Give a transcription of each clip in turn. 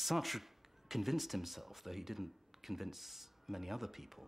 Sartre convinced himself, though he didn't convince many other people,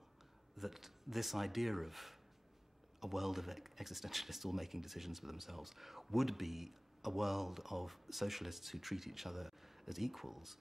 that this idea of a world of existentialists all making decisions for themselves would be a world of socialists who treat each other as equals.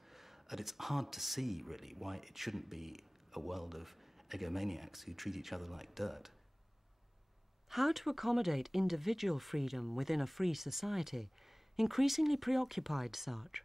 And it's hard to see, really, why it shouldn't be a world of egomaniacs who treat each other like dirt. How to accommodate individual freedom within a free society increasingly preoccupied Sartre.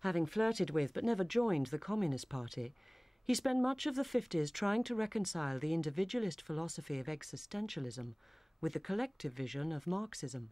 Having flirted with but never joined the Communist Party, he spent much of the 50s trying to reconcile the individualist philosophy of existentialism with the collective vision of Marxism.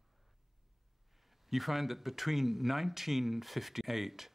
You find that between 1958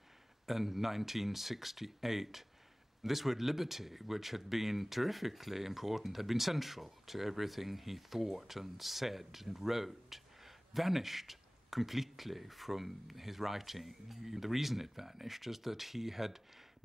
and 1968, this word liberty, which had been terrifically important, had been central to everything he thought and said and wrote, vanished completely from his writing. The reason it vanished is that he had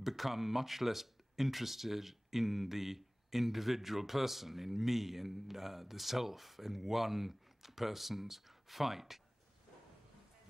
become much less interested in the individual person, in me, in uh, the self, in one person's fight.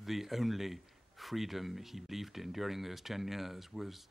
The only freedom he believed in during those 10 years was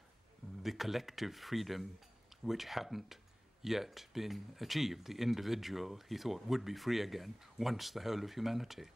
the collective freedom which hadn't yet been achieved. The individual, he thought, would be free again once the whole of humanity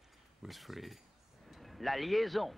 was free. La liaison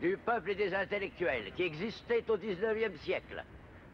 du peuple et des intellectuels qui existait au XIXe siècle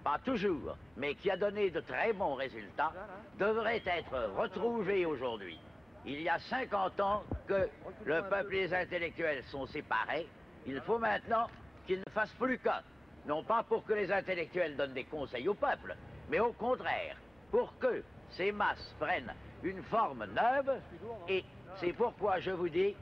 pas toujours, mais qui a donné de très bons résultats, devrait être retrouvé aujourd'hui. Il y a 50 ans que le peuple et les intellectuels sont séparés. Il faut maintenant qu'ils ne fassent plus qu'un. Non pas pour que les intellectuels donnent des conseils au peuple, mais au contraire, pour que ces masses prennent une forme neuve. Et c'est pourquoi je vous dis,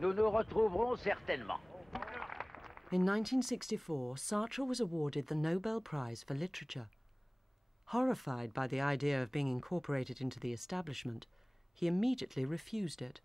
nous nous retrouverons certainement. In 1964, Sartre was awarded the Nobel Prize for Literature. Horrified by the idea of being incorporated into the establishment, he immediately refused it.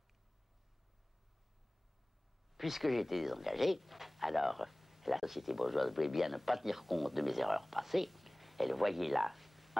Puisque j'étais désengagé, alors la société bourgeoise voulait bien ne pas tenir compte de mes erreurs passées. Elle voyait là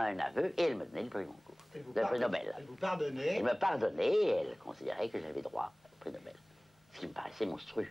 un aveu et elle me donnait le prix Goncourt, le prix Nobel. Elle vous pardonnait Elle me pardonnait et elle considérait que j'avais droit au prix Nobel. Ce qui me paraissait monstrueux.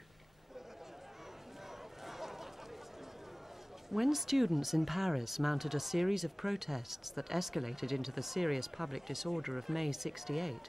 When students in Paris mounted a series of protests that escalated into the serious public disorder of May 68,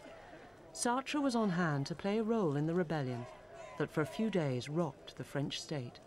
Sartre was on hand to play a role in the rebellion that for a few days rocked the French state.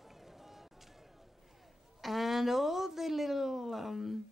And all the little um,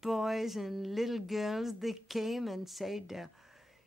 boys and little girls, they came and said, uh,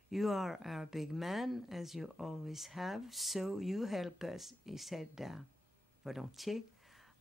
You are our big man, as you always have, so you help us. He said, uh, Volontiers.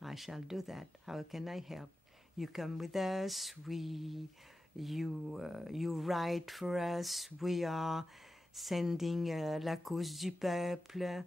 I shall do that. How can I help? You come with us. We, you, uh, you write for us. We are sending uh, La Cause du Peuple,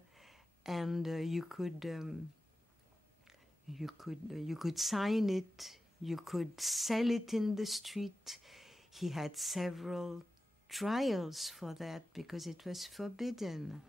and uh, you could, um, you could, you could sign it. You could sell it in the street. He had several trials for that because it was forbidden.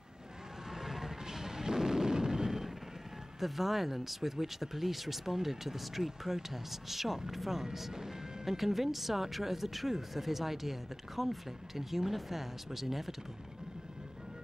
The violence with which the police responded to the street protests shocked France and convinced Sartre of the truth of his idea that conflict in human affairs was inevitable.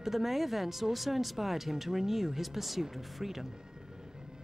But the May events also inspired him to renew his pursuit of freedom.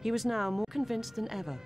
He was now more convinced than ever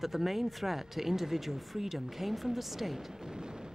that the main threat to individual freedom came from the state,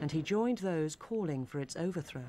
and he joined those calling for its overthrow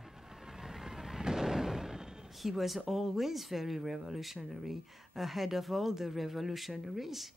he was always very revolutionary, ahead of all the revolutionaries.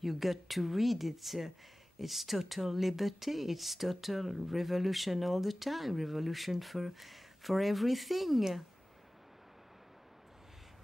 You got to read it's, uh, it's total liberty, it's total revolution all the time, revolution for, for everything.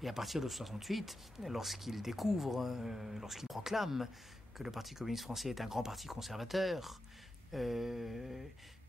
Et à partir de 68, lorsqu'il découvre, euh, lorsqu'il proclame que le Parti communiste français est un grand parti conservateur, euh,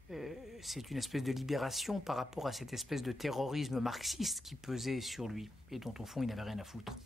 euh, c'est une espèce de libération par rapport à cette espèce de terrorisme marxiste qui pesait sur lui et dont au fond il n'avait rien à foutre.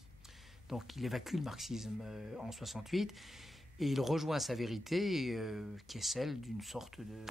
Donc il évacue le marxisme euh, en 68 et il rejoint sa vérité qui est celle d'une sorte de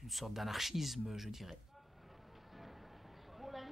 d'une sorte d'anarchisme, je dirais.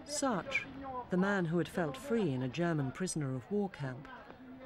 Sartre, the man who had felt free in a German prisoner of war camp,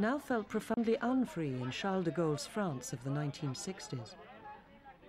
now felt profoundly unfree in Charles de Gaulle's France of the 1960s.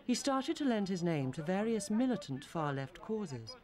He started to lend his name to various militant far left causes,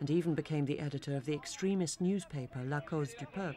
and even became the editor of the extremist newspaper La Cause du Peuple.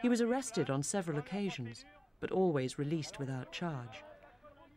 He was arrested on several occasions, but always released without charge.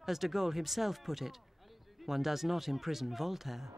As de Gaulle himself put it, one does not imprison Voltaire.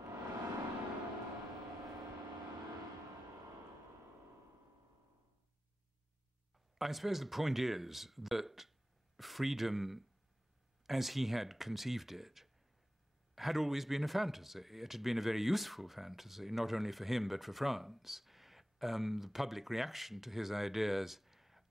I suppose the point is that freedom, as he had conceived it, had always been a fantasy. It had been a very useful fantasy, not only for him but for France. Um, the public reaction to his ideas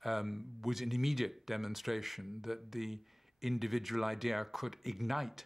um, was an immediate demonstration that the individual idea could ignite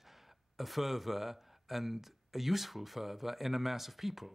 a fervour and a useful fervour in a mass of people.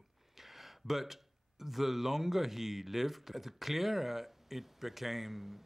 But the longer he lived, the clearer it became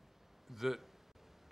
that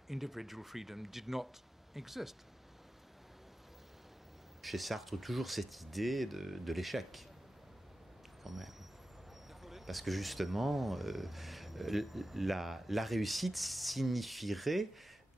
individual freedom did not exist. Chez Sartre, toujours cette idée de, l'échec, quand même. Parce que justement, euh, la, réussite signifierait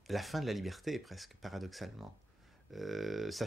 la fin de la liberté, presque paradoxalement. Euh, ça,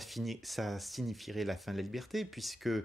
signifierait la fin de la liberté, puisque, euh,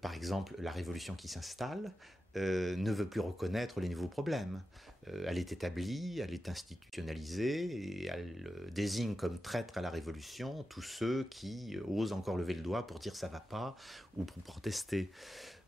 par exemple, la révolution qui s'installe euh, ne veut plus reconnaître les nouveaux problèmes. Euh, elle est établie, elle est institutionnalisée, et elle désigne comme traîtres à la révolution tous ceux qui osent encore lever le doigt pour dire ça va pas ou pour protester.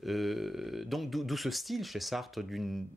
Euh, donc d'où ce style chez Sartre d'une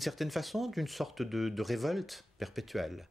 certaine façon, d'une sorte de révolte perpétuelle.